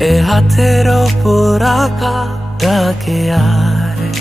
এ হাতের ওপর আঁকা ডাকে আয়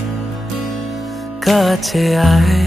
কাছে আয়।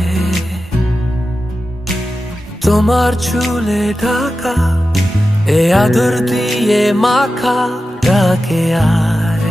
তোমার চুলে ঢাকা, এ আদর দিয়ে মাখা ডাকে আয়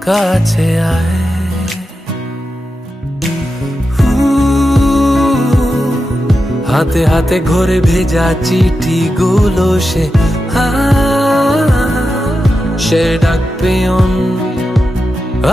কাছে আয়। হাতে হাতে ঘরে ভেজা চিঠি গুলো সে সে ডাক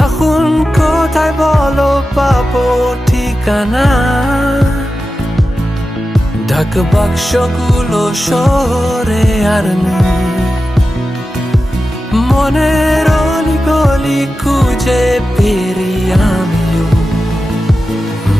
এখন কোথায় বলো পাবো ঠিকানা? ঢাক বাক্সগুলো শহরে আর নেই। মনের গলি খুঁজে পেরি আমিও।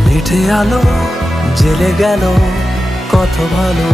মিঠে আলো, জেলে গেল, কত ভালো।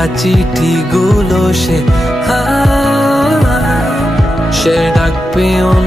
ঘরে ভেজা চিঠি গুলো সে সে ডাক পেয়ন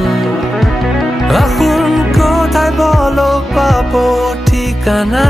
এখন কোথায় বলো পাবো ঠিকানা?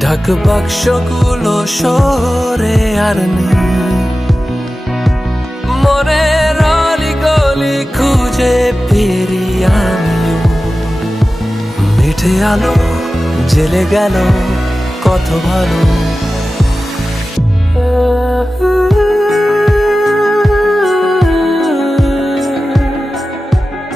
ঢাক বাক্সগুলো শহরে আর নেই। মনের অলি গলি খুঁজে পেরি আমিও মিঠে আলো, জেলে গেল, কত ভালো।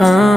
Uh.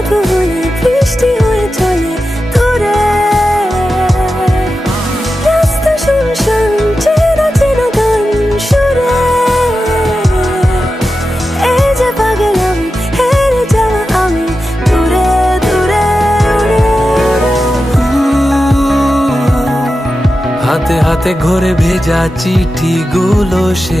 ভেজা চিঠি গুলো সে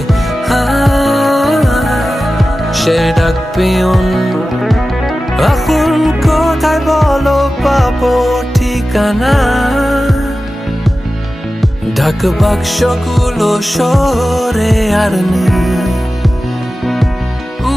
সে ডাক পেয়ন। এখন কোথায় বলো পাবো ঠিকানা? ঢাক বাক্সগুলো সরে আর নেই।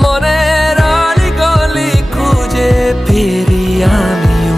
মনের অলি গলি খুঁজে ফিরি আমিও।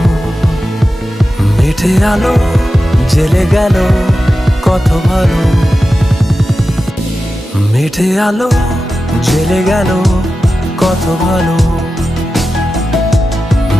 মিঠে আলো জেলে গেল, কত ভালো। মিঠে আলো জেলে গেল কত ভালো।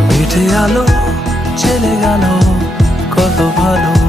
মিঠে আলো জেলে গেল কত ভালো।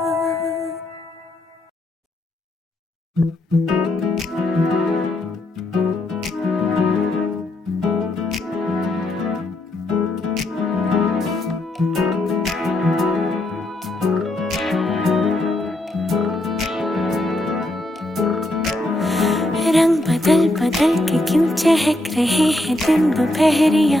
दिन दोपहरिया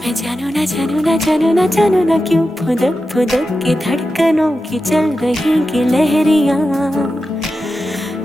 मैं जानू ना जानू ना जानू ना जानू ना क्यों फुदक फुदक के धड़कनों की चल रही की लहरिया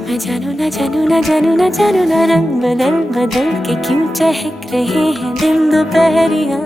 मैं जानू ना जानू ना जानू ना जानू ना रंग बदल बदल के क्यों चहक रहे हैं दिन दोपहरिया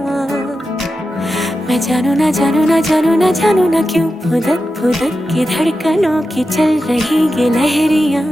मैं जानू ना जानू ना जानू ना जानू ना क्यों फुदक फुदक के धड़कनों की चल रही ये लहरिया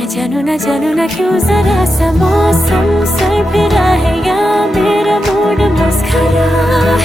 मैं जानू ना जानू ना क्यों जरा सा मौसम सर फिरा है या मेरा मूड मस्खरा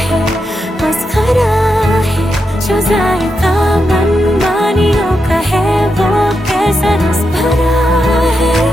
है मस्खरा है। जो जायका मन मानियों का है, वो कैसा रस भरा है।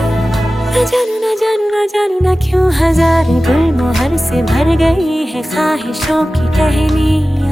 मैं जानू ना जानू ना जानू ना क्यों हज़ार गुल मोहर से भर गई है ख्वाहिशों की टहनिया।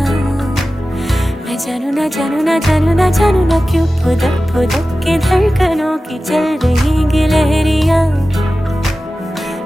मैं जानू ना जानू ना जानू ना जानू ना क्यों फुदक फुदक के धड़कनों की चल रही गिलहरिया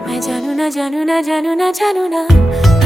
मैं जानू ना जानू ना जानू ना जानू ना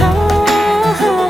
हाँ, हाँ।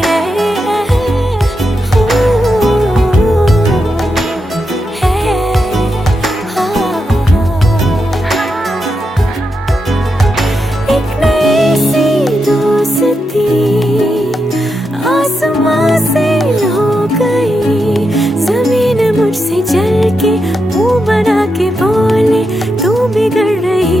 से जल के मुँह बना के बोले, तू बिगड़ रही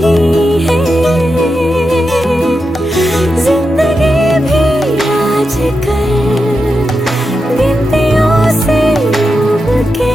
है। ज़िंदगी भी आज कल बिंदियों से डूब के,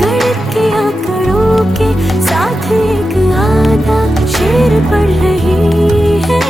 गणित के आंकड़ों के साथ एक आधा शेर पढ़ रही है।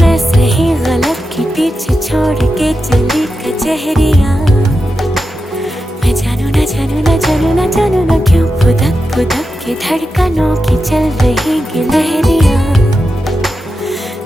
मैं सही गलत के पीछे छोड़ के चली कचहरिया जानू ना जानू क्यों? खुदक खुदक की धड़कनों की चल रही गिलहरिया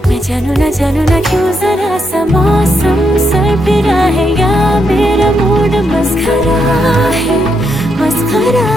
मैं जानू ना क्यों? जरा सा मौसम सर है, या मेरा मूड मस्खरा है मस्खरा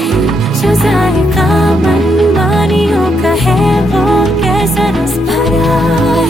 है। जो जायका मनमानियों का है, वो कैसा रस भरा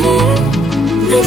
है? मैं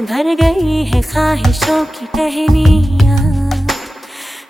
भर गई है ख्वाहिशों की टहनिया।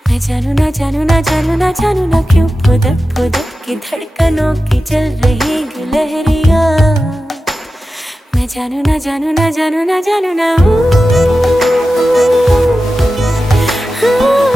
मैं जानू ना जानू ना जानू ना जानू ना क्यों फुदक फुदक की धड़कनों की चल रही गुलहरिया मैं जानू ना जानू ना जानू ना जानू ना, हाँ। जानू ना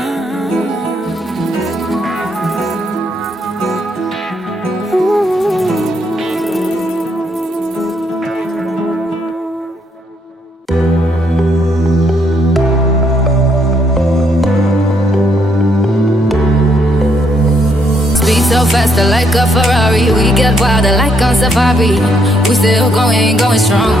faster like a Ferrari. We get wilder like on safari. We still going, going strong.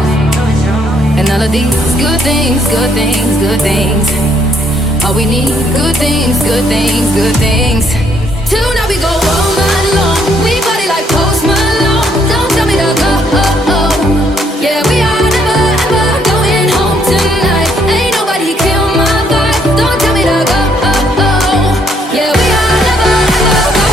And all of these good things, good things, good things. All we need, good things, good things, good things. Till now we go.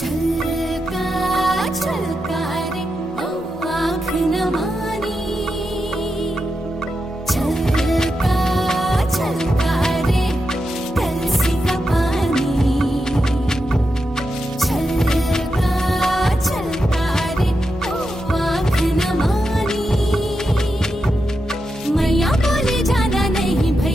छलका छलका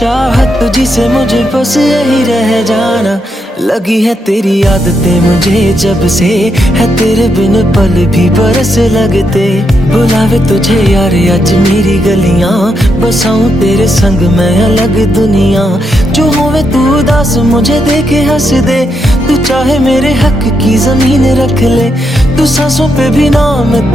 चाहत तुझी से मुझे बस यही रह जाना। लगी है तेरी आदतें मुझे जब से, है तेरे बिन पल भी बरस लगते। बुलावे तुझे यार, आज मेरी गलियाँ बसाऊं तेरे संग मैं अलग दुनिया। जो होवे तू उदास, मुझे देखे हंस दे। तू चाहे मेरे हक की ज़मीन रख ले। तू सांसों पे भी नाम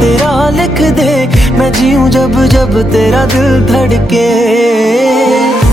तेरा लिख दे। मैं जीऊं जब जब तेरा दिल धड़के।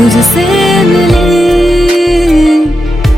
तुझसे मिले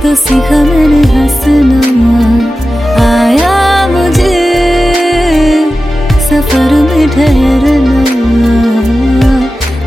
तो सीखा मैंने हंसना। आया मुझे सफ़र में ठहरना।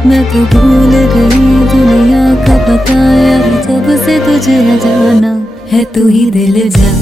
मैं तो भूल गई दुनिया का पता यार, जब से तुझे जाना। है तू ही दिल जा,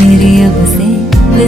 मेरी अब से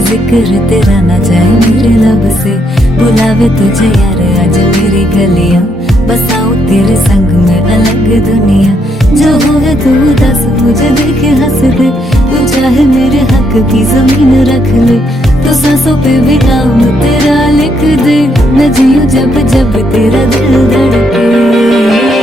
ज़िक्र तेरा ना जाए, मेरे लब से। बुलावे तुझे यार, आज मेरी गलियाँ। बसाऊं तेरे संग में अलग दुनिया। जो हो है तू दस मुझे देख हंस दे। तू चाहे मेरे हक की ज़मीन रख ले। तो सांसों पे भी काम तेरा लिख दे। मैं जीऊं जब जब तेरा दिल धड़के।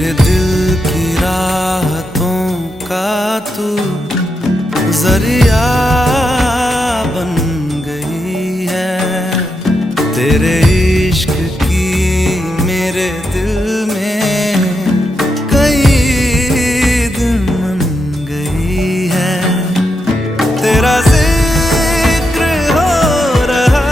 मेरे दिल की राहतों का तू ज़रिया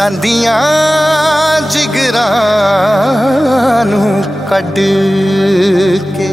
ਜਾਂਦੀਆਂ ਜਿਗਰਾਂ ਨੂੰ ਕੱਢ ਕੇ।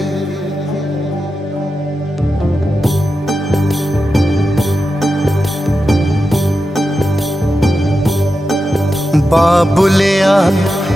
ਬਾਬੁਲਿਆ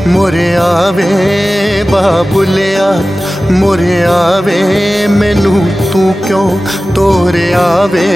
ਮੁਰਿਆ ਵੇ ਬਾਬੁਲਿਆ ਮੁਰਿਆ ਵੇ ਮੈਨੂੰ ਤੂੰ ਕਿਉਂ ਤੋਰਿਆ ਵੇ?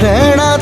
ਰਹਿਣਾ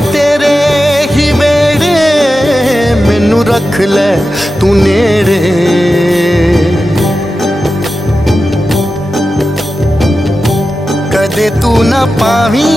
मैनू रख ले तू नेड़े। कदे तू ना पावी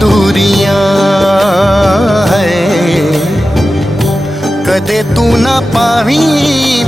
दूरिया है। कदे तू ना पावी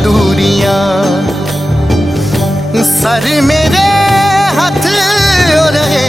दूरियाँ। सर मेरे हाथ रहे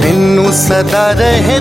मैनू सदा रहे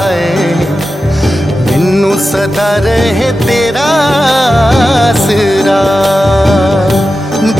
है। मिन्नू सदा रहे तेरा आसरा।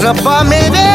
रब्बा मेरे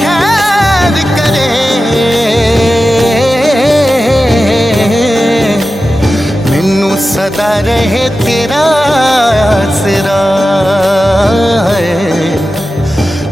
खैर करे। मिन्नू सदा रहे तेरा आसरा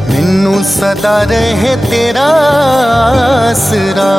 मिन्नू सदा रहे तेरा आसरा।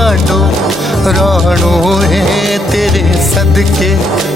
लाडो, राणो है तेरे सदके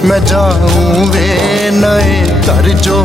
मैं जाऊँ वे नए कर जो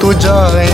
तू जाए,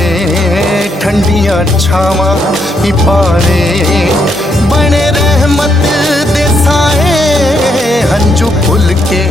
ठंडिया छावा ही पावे। बने रहमत देसाए हंजू फुल के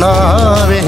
नावे।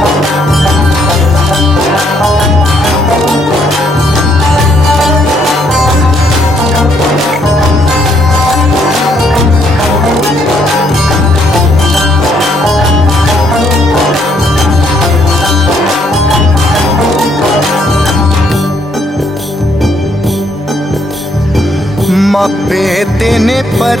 मापे देने पर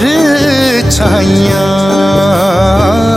छाइया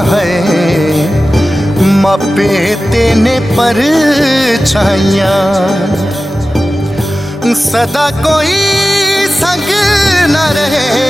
है। मापे देने पर छाइया। सदा कोई संग न रहे।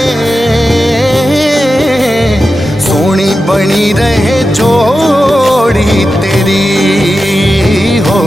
सोनी बनी रहे जोड़ी तेरी हो।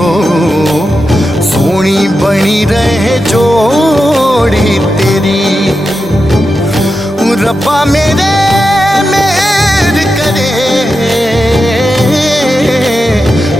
सोनी बनी रहे जोड़ी तेरी मेरी रब्बा मेरे मेर करे।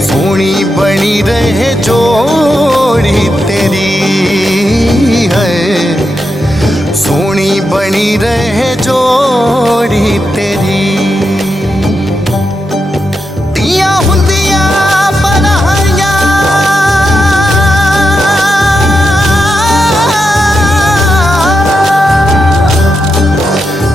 सोनी बनी रहे जोड़ी तेरी है। सोनी बनी रहे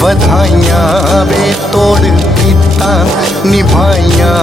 ਵਧਾਈਆਂ ਵੇ ਤੋੜ ਕੀਤਾ ਨਿਭਾਈਆਂ।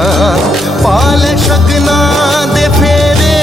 ਪਾਲ ਸ਼ਗਨਾ ਦੇ ਫੇਰੇ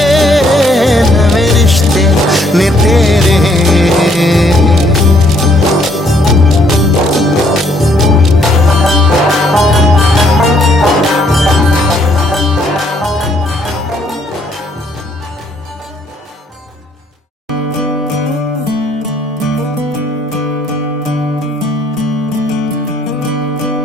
ਨਵੇਂ ਰਿਸ਼ਤੇ ਨੇ ਤੇਰੇ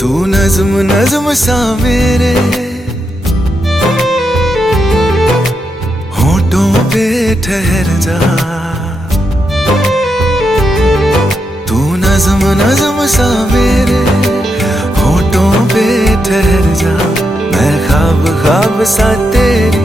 तू नज्म नज्म सा मेरे। होठों पे ठहर जा। तू नज्म नज्म सा मेरे। होठों पे ठहर जा। मैं ख्वाब ख्वाब सा तेरी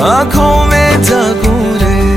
आँखों में जागू रे।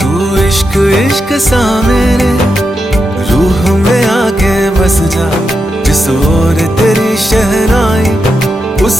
तू इश्क इश्क सा मेरे। रूह में आके बस जा। जिस ओर तेरी शहनाई उस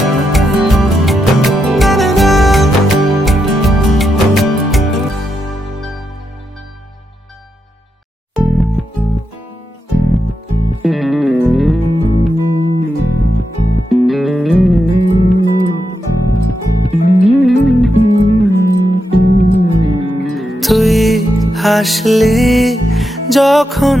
যখন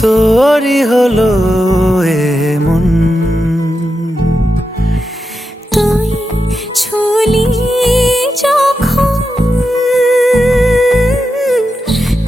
তোরই হলো এমন। তুই ছুলি যখন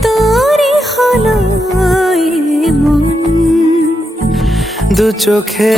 তোরই হলো মন দু চোখে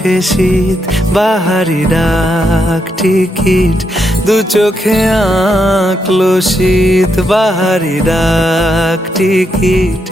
আঁকছে শীত, বাহারি ডাক টিকিট, দু চোখে আঁকলো শীত, বাহারি ডাক টিকিট।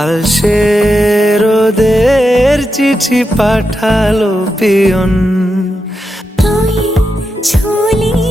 আলসে রোদের চিঠি পাঠালো পিয়ন। তুই ছুলি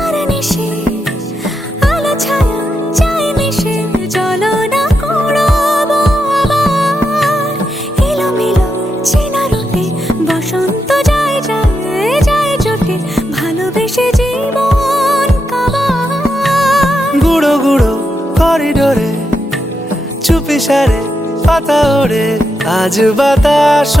বাতাস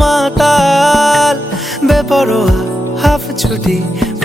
মাতাল। বেপরোয়া হাফ ছুটি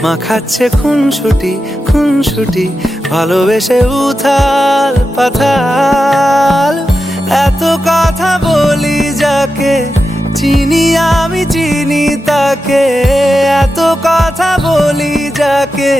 মাখাচ্ছে খুন ছুটি খুন ছুটি ভালোবেসে উথাল পাথাল। এত কথা বলি যাকে, চিনি আমি, চিনি তাকে। এত কথা বলি যাকে,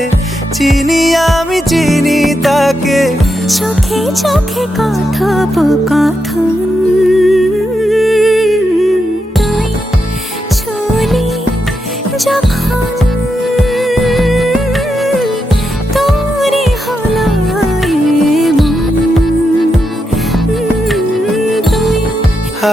চিনি আমি, চিনি তাকে। চোখে চোখে কথোপকথন।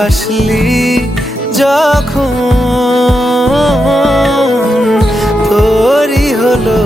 হাসলি যখন তোরই হলো।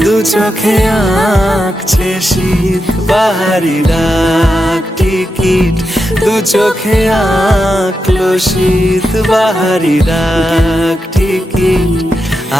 দু চোখে আঁকছে শীত বাহারি ডাক, টিকিট। দু চোখে আঁকলো শীত বাহারি ডাক, টিকিট।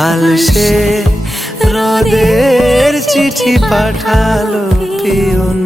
আলসে রোদের চিঠি পাঠালো পিয়ন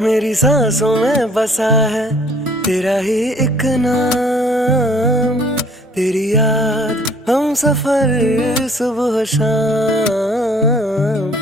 मेरी सांसों में बसा है तेरा ही एक नाम। तेरी याद हम सफ़र सुबह शाम।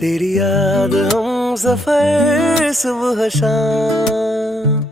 तेरी याद हम सफ़र सुबह शाम।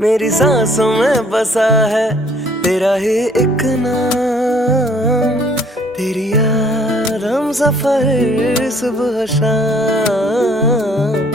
मेरी सांसों में बसा है तेरा ही एक नाम। तेरी याद हम सफ़र सुबह शाम।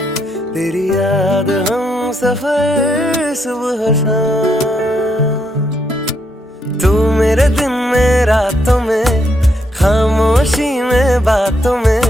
तेरी याद हम सफ़र सुबह शाम। तू मेरे दिन में, रातों में, खामोशी में, बातों में,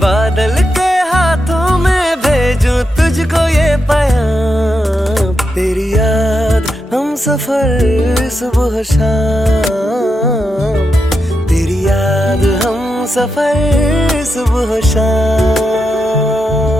बादल के हाथों में भेजू तुझको ये पैगाम। तेरी याद हम सफ़र सुबह शाम। तेरी याद हम सफ़र सुबह शाम।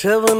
ശ്രവണ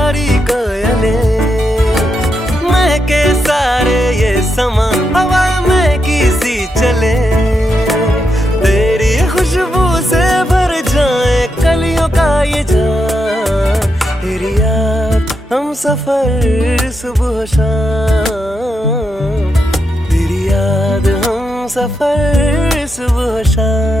सफ़र सुबह शाम।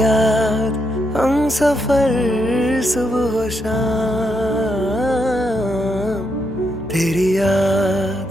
याद हम सफ़र सुबह शाम। तेरी याद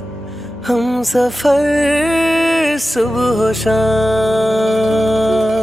हम सफ़र सुबह शाम।